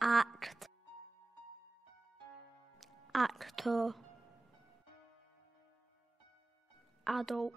act, actor, adult,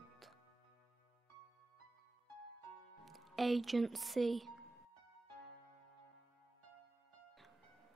agency,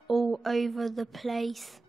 all over the place,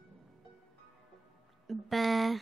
bear,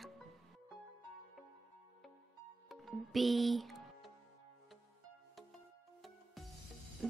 bee,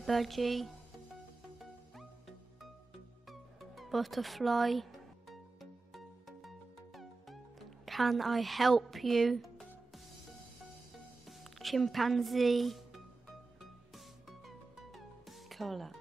budgie, butterfly. Can I help you? Chimpanzee, color,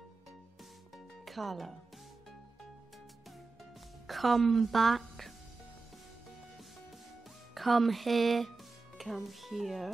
color, come back. Come here, come here,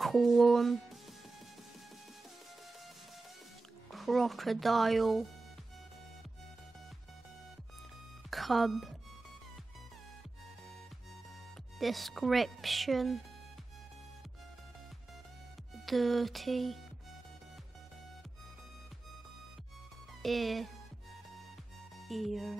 corn, crocodile, cub, description, dirty, ear, ear,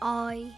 eye,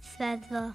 feather,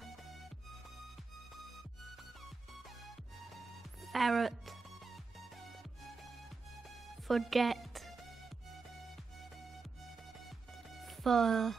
ferret, forget, fur, uh,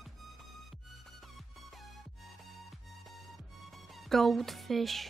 goldfish,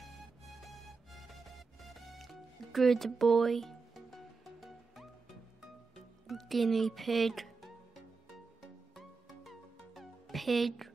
good boy, guinea pig, pig,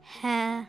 hair,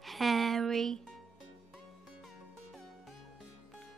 hairy,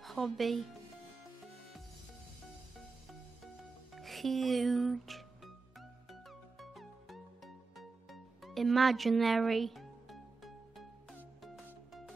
hobby, huge, imaginary,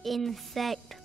insect.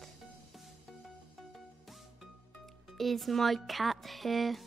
Is my cat here?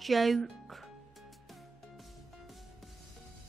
Joke.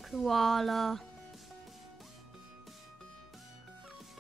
Koala.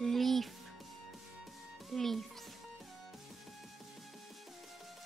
Leaf. Leaves.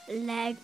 Leg.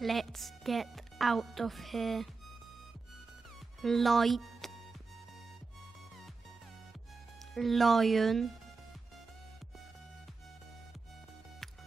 Let's get out of here. Light. Lion.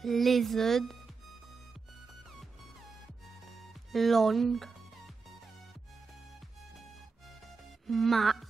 Lizard. Long. Map.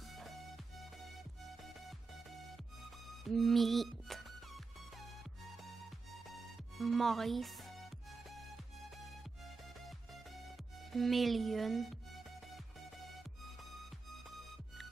Meat. Mice. Million.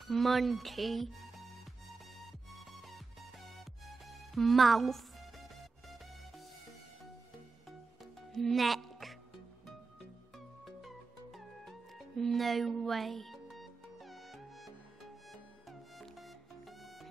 Monkey. Mouth. Neck. No way.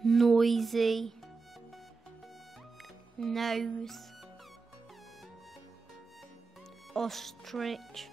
Noisy. Nose. Ostrich.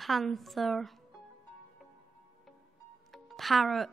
Panther. Parrot.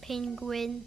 Penguin.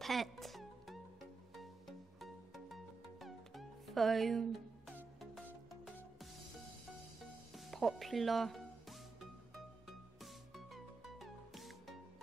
Pet. Phone. Popular.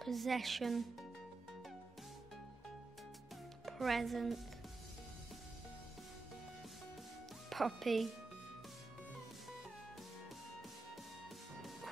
Possession. Present. Puppy.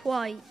Quite.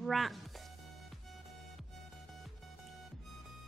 Rat.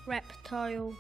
Reptile.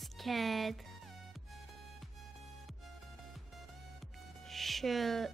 Scared. Shirt.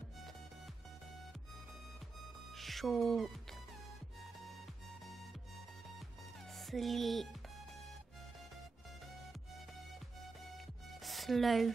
Short. Sleep. Sloth.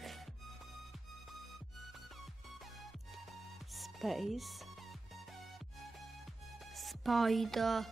space, Spider.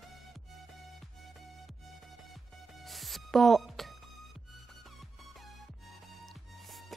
Spot.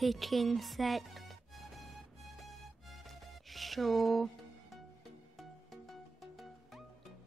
exotic insect. Sure.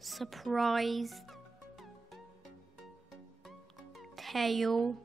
Surprised. Tail.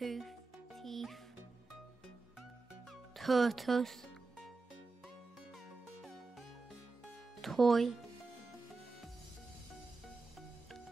Tooth, teeth. Tortoise. Toy.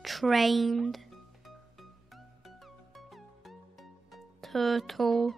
Trained. Turtle.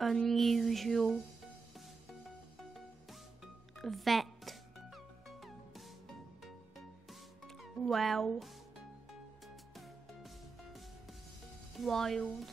Unusual. Vet. Well. Wild.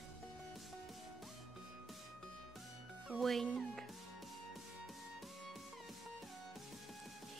Wing.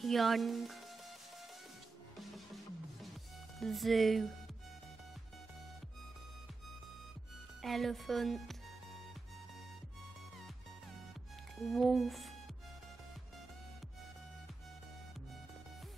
Young. Zoo. Elephant. Wolf.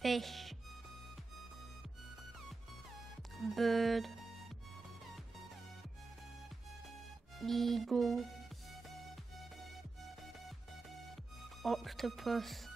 Fish. Bird. Eagle. Octopus.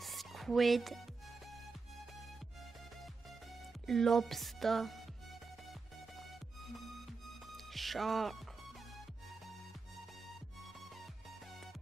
Squid. Lobster. Shark.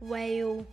Whale.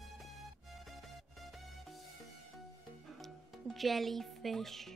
Jellyfish.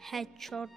Hedgehog.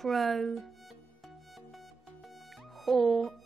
Crow. Hawk.